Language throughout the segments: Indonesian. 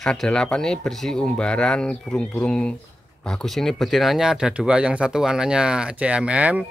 ada 8 ini bersih umbaran burung-burung bagus. Ini betinanya ada dua. Yang satu anaknya CMM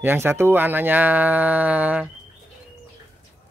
yang satu anaknya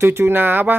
cucuna apa?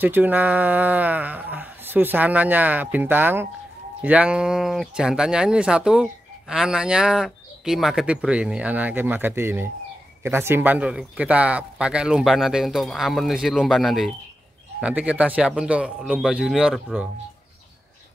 Cucuna susananya bintang. Yang jantannya ini satu anaknya Kimageti bro ini anak Kimageti ini. Kita simpan kita pakai lumba nanti untuk amunisi lumba nanti nanti kita siap untuk lomba junior bro.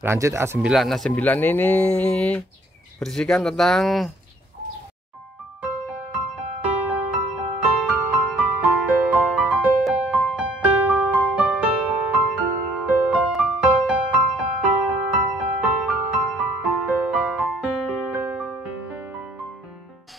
Lanjut A9 A9 ini bersihkan tentang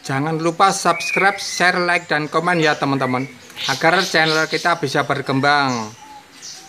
Jangan lupa subscribe, share, like, dan komen ya teman-teman Agar channel kita bisa berkembang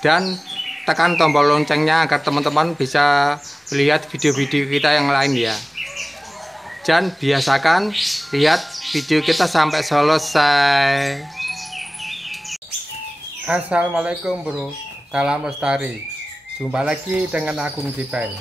dan tekan tombol loncengnya agar teman-teman bisa lihat video-video kita yang lain ya. Dan biasakan lihat video kita sampai selesai. Assalamualaikum bro. Salam lestari. Jumpa lagi dengan Agung Jipen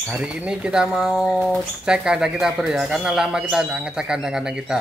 hari ini kita mau cek kandang kita bro ya karena lama kita tidak ngecek kandang-kandang kita.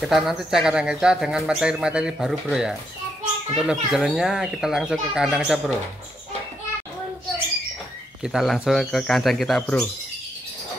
Kita nanti cek kandang kita dengan materi-materi baru bro ya untuk lebih jalannya kita langsung ke kandang aja bro. Kita langsung ke kandang kita bro.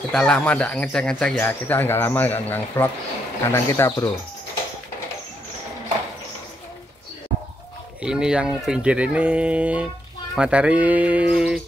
Kita lama ndak ngecek-ngecek ya. Kita nggak lama nggak vlog kandang kita bro. Ini yang pinggir ini materi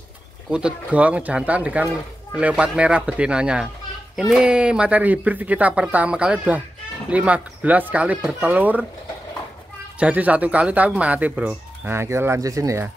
kutut gong jantan dengan leopard merah betinanya. Ini materi hibrid kita pertama kali udah 15 kali bertelur jadi satu kali tapi mati bro. Nah kita lanjut sini ya.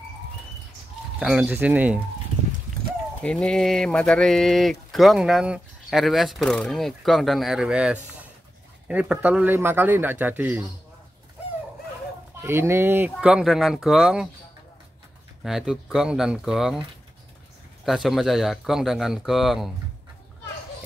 Kita lanjut sini. Ini materi gong dan RWS bro. Ini gong dan RWS ini bertelur lima kali tidak jadi. Ini gong dengan gong. Nah itu gong dan gong. Kita coba aja ya. Gong dengan gong.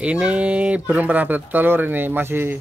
Ini belum pernah bertelur ini masih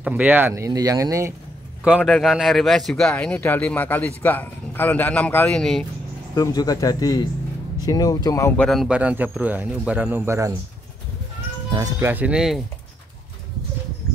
tembean. Ini yang ini gong dengan RWS juga ini udah lima kali juga. Kalau tidak enam kali ini belum juga jadi. Sini cuma umbaran-umbaran aja bro ya. Ini umbaran-umbaran. Nah sebelah sini.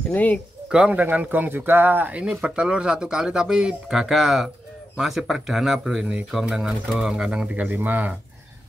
Ini gong dengan gong juga. Ini bertelur satu kali tapi gagal. Masih perdana bro ini. Gong dengan gong kandang 35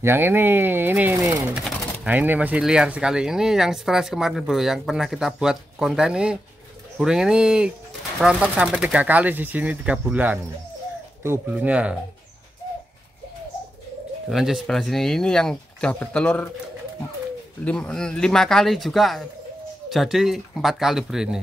yang ini ini ini. Nah ini masih liar sekali. Ini yang stres kemarin bro. Yang pernah kita buat konten ini burung ini rontok sampai tiga kali di sini tiga bulan. Tuh bulunya lanjut sebelah sini. Ini yang sudah bertelur lima, lima kali juga jadi empat kali bro ini.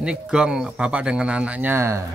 Ini gong bapak dengan anaknya.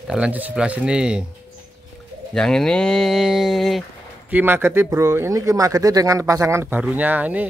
Kita lanjut sebelah sini. Yang ini kimageti bro. Ini kimageti dengan pasangan barunya. Ini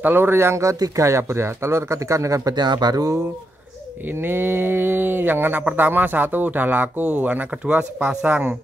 telur yang ketiga ya bro ya. Telur ketiga dengan betina baru. Ini yang anak pertama satu udah laku. Anak kedua sepasang.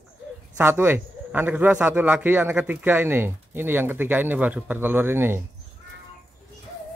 Satu eh anak kedua satu lagi anak ketiga ini. Ini yang ketiga ini baru bertelur ini.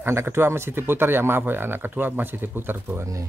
Anak kedua masih diputar ya maaf ya. Anak kedua masih diputar bro ini.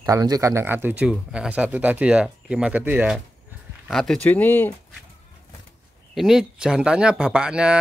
Kita lanjut kandang A7 eh, A1 tadi ya Kimageti ya. A7 ini ini jantannya bapaknya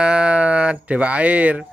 dewa air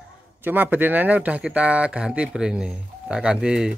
cuma betinanya udah kita ganti bro ini kita ganti.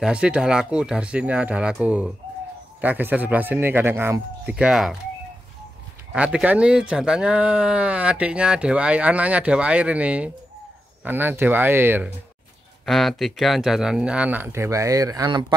Darsi udah laku darsinya udah laku. Kita geser sebelah sini kadang A3 A3 ini jantannya adiknya dewa air anaknya dewa air ini. Anak dewa air. A3 jantannya anak dewa air. A4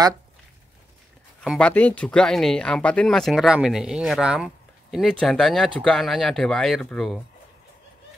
A4 ini juga ini A4 ini masih ngeram ini. Ini ngeram. Ini jantannya juga anaknya dewa air bro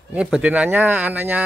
ini betinanya anaknya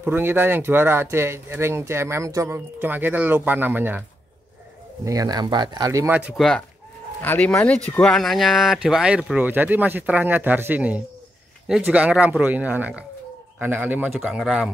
burung kita yang juara C ring CMM cuma kita lupa namanya. Ini anak 4 A5 juga. A5 ini juga anaknya Dewa Air bro. Jadi masih terahnya Darsi nih ini juga ngeram bro ini anak anak A5 juga ngeram.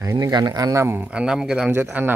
Nah ini kandang A6 A6 kita lanjut A6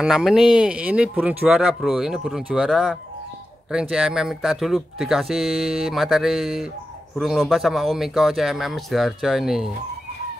A6 ini ini burung juara bro. Ini burung juara. Ring CMM kita dulu dikasih materi burung lomba sama Omiko CMM Sidoarjo ini.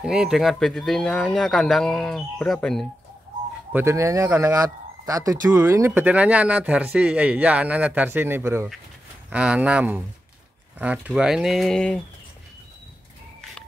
Ini dengan betinanya kandang berapa ini? Betinanya kandang A7 ini betinanya anak Darsi. Eh ya anak Darsi ini bro. A6 A2 ini.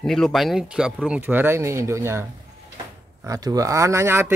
Ini lupa ini juga burung juara ini induknya. A2 anaknya A3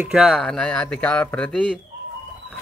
anaknya A3 berarti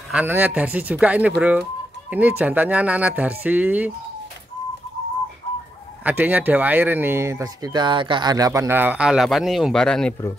anaknya Darsi juga ini bro. Ini jantannya anak-anak Darsi adiknya Dewa Air ini. Terus kita ke A8 A8 nih umbaran nih bro.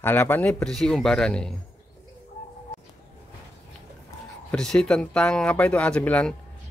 A8 ini berisi umbaran nih. Bersih tentang apa itu A9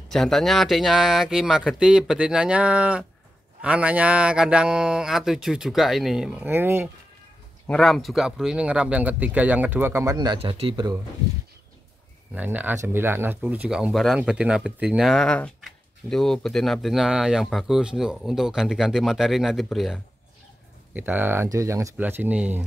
jantannya adiknya Ki Mageti betinanya anaknya kandang A7 juga ini. Ini ngeram juga bro. Ini ngeram yang ketiga. Yang kedua kemarin tidak jadi bro. Nah ini A9 nah 10 juga umbaran betina-betina itu betina-betina yang bagus untuk untuk ganti-ganti materi nanti bro ya. Kita lanjut yang sebelah sini.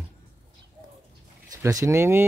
Sebelah sini ini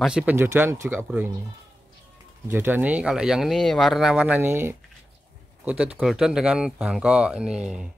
masih penjodohan juga bro ini. Penjodohan ini kalau yang ini warna-warna ini kutut golden dengan bangkok ini.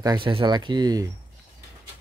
Kita sisa lagi.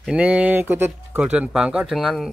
Ini kutut golden bangkok dengan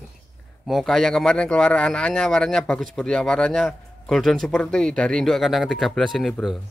Moka yang kemarin keluar anaknya warnanya bagus bro yang warnanya golden super itu dari induk kandang 13 ini bro.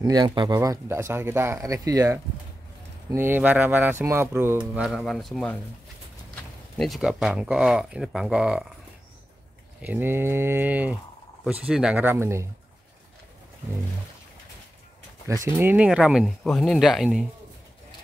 Ini yang bawah-bawah tidak salah kita review ya. Ini warna-warna semua bro. Warna-warna semua. Ini juga bangkok. Ini bangkok. Ini posisi tidak ngeram ini. Nah sini ini ngeram ini. Wah ini enggak ini.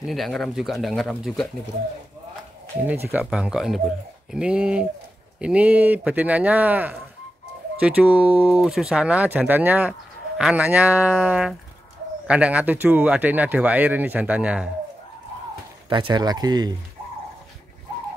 Ini tidak ngeram juga tidak ngeram juga ini bro. Ini juga bangkok ini bro. Ini ini betinanya cucu Susana jantannya anaknya kandang A7 ada ini ada air ini jantannya. Tajar lagi.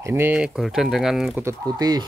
Ini golden dengan kutut putih.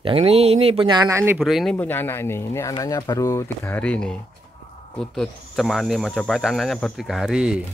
Yang ini ini punya anak ini bro ini punya anak ini. Ini anaknya baru tiga hari ini. Kutut cemani Majapahit anaknya baru tiga hari.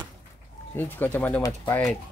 Ini juga cemani Majapahit.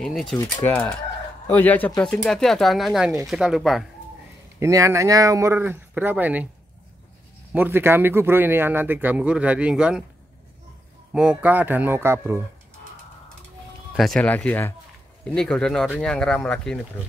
Ini juga. Oh ya sebelah sini tadi ada anaknya ini kita lupa. Ini anaknya umur berapa ini? Umur tiga minggu bro ini anak tiga minggu dari ingguan Moka dan Moka bro. Gajah lagi ya. Ini golden oranye ngeram lagi ini bro.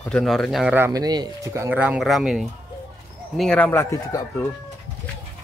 Golden oranye ngeram ini juga ngeram-ngeram ini. Ini ngeram lagi juga bro.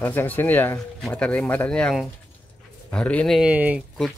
Langsung sini ya materi-materi yang baru ini ikut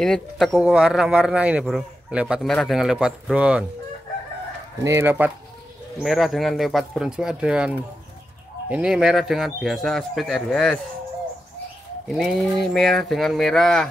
ini teko warna-warna ini bro leopard merah dengan leopard brown ini leopard merah dengan leopard brown juga dan ini merah dengan biasa split RWS ini merah dengan merah.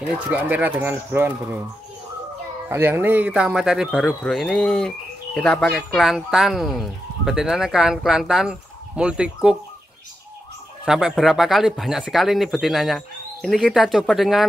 Ini juga merah dengan brown bro. Kalau yang ini kita materi baru bro. Ini kita pakai kelantan. Betinanya kan kelantan multi cook sampai berapa kali? Banyak sekali ini betinanya. Ini kita coba dengan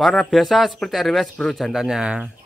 warna biasa seperti RWS bro jantannya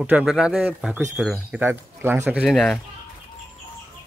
mudah-mudahan nanti bagus bro. Kita langsung ke sini ya.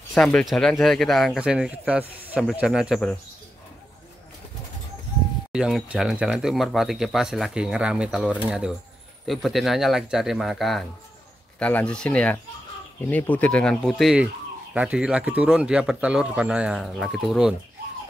Sambil jalan saya kita ke sini. Kita sambil jalan aja bro. Yang jalan-jalan itu merpati kipas lagi ngerami telurnya tuh. Itu betinanya lagi cari makan. Kita lanjut sini ya. Ini putih dengan putih. Tadi lagi turun dia bertelur depannya lagi turun.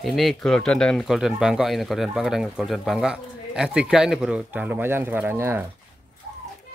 Ini golden dengan golden bangkok. Ini golden bangkok dengan golden bangkok. F3 ini bro. Udah lumayan suaranya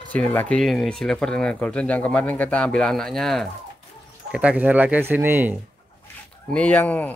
sini lagi ini silver dengan golden. Yang kemarin kita ambil anaknya. Kita geser lagi sini. Ini yang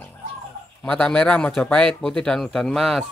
mata merah Majapahit putih dan udan mas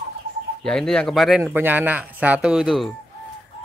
ya ini yang kemarin punya anak satu itu.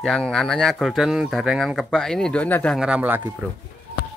Yang anaknya golden darengan kebak. Ini induknya udah ngeram lagi bro.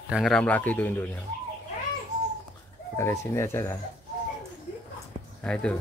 Udah ngeram lagi itu induknya. Dari sini aja dah. Nah itu.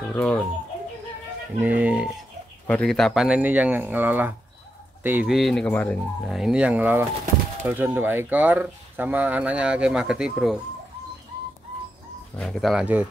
Turun. Ini baru kita panen ini yang ngelola TV ini kemarin. Nah ini yang ngelola golden dua ekor sama anaknya kayak mageti bro. Nah kita lanjut.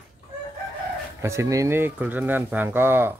Ke sini ini golden dan bangkok.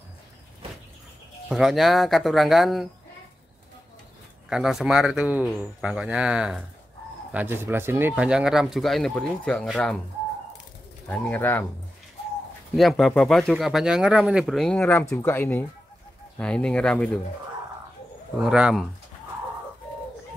Bangkoknya katurangan kantong semar itu bangkoknya. Lanjut sebelah sini banyak ngeram juga ini ini juga ngeram. Nah ini ngeram. Ini yang bapak-bapak juga banyak ngeram ini bro. Ini ngeram juga ini nah ini ngeram itu. Ngeram.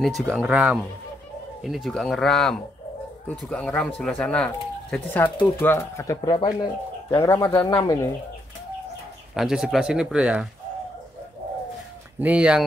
Ini juga ngeram. Ini juga ngeram. Itu juga ngeram sebelah sana. Jadi satu dua ada berapa ini? Yang ngeram ada enam ini. Lanjut sebelah sini bro ya. Ini yang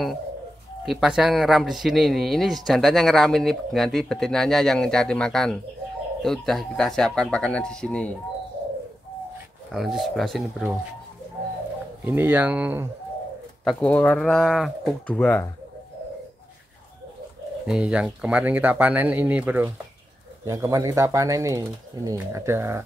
kipas yang ngeram di sini ini. Ini jantannya ngeram ini. Ganti betinanya yang cari makan. Itu udah kita siapkan pakannya di sini. Kalau di sebelah sini bro. Ini yang takut warna kuk dua. Nih yang kemarin kita panen ini bro. Yang kemarin kita panen ini ini ada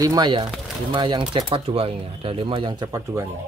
lima ya lima yang jackpot dua ini ada lima yang jackpot dua nih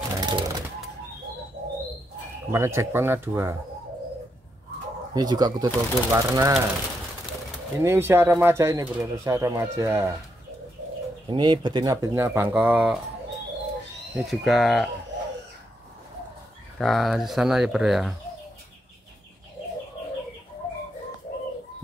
nah itu. Kemarin jackpotnya dua. Ini juga kutut kutut warna. Ini usia remaja ini bro usia remaja. Ini betina betina bangkok. Ini juga ke sana ya bro ya.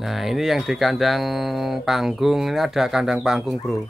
Nah ini yang di kandang panggung. Ini ada kandang panggung bro.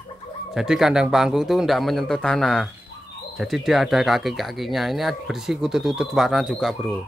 Jadi kandang panggung itu tidak menyentuh tanah. Jadi dia ada kaki-kakinya. Ini bersih kutut-kutut warna juga bro.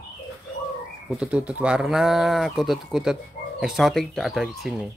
Kutut-kutut warna Kutut-kutut eksotik ada di sini.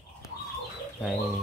Nah ini.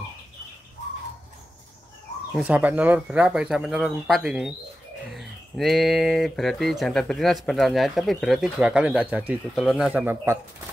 Ini sampai nelur berapa? Sampai nelur 4 ini Ini berarti jantan betina sebenarnya Tapi berarti dua kali tidak jadi itu telurnya sampai 4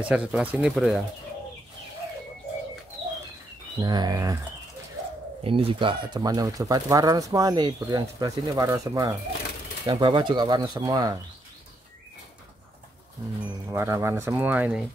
geser sebelah sini bro ya. Nah ini juga temannya coba warna semua nih bro yang sebelah sini warna semua. Yang bawah juga warna semua. Hmm, warna-warna semua ini.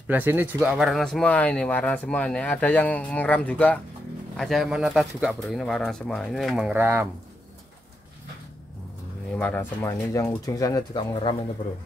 Sebelah sini juga warna semua ini warna semua ini. Ada yang mengeram juga ada yang menetas juga bro. Ini warna semua ini yang mengeram ini warna semua. Ini yang ujung sana juga mengeram ini bro.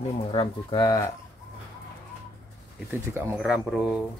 Ini mengeram juga. Itu juga mengeram bro.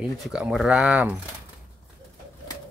Ini juga meram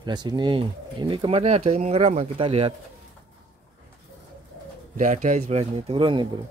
nah sini. Ini kemarin ada yang mengeram kita lihat. Tidak ada sebelah sini. Turun nih bro.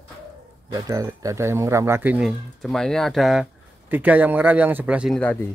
Tidak ada tidak ada yang mengeram lagi nih. Cuma ini ada tiga yang mengeram yang sebelah sini tadi.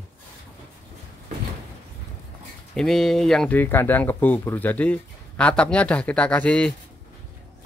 Ini yang di kandang kebu bro. Jadi atapnya dah kita kasih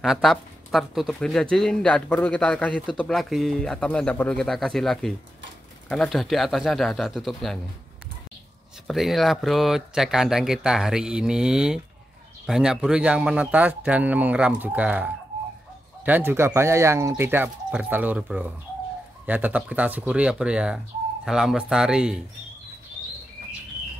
atap tertutup ini aja tidak perlu kita kasih tutup lagi atapnya tidak perlu kita kasih lagi. Karena udah di atasnya ada ada tutupnya ini. Seperti inilah bro cek kandang kita hari ini. Banyak burung yang menetas dan mengeram juga. Dan juga banyak yang tidak bertelur bro. Ya tetap kita syukuri ya bro ya. Salam lestari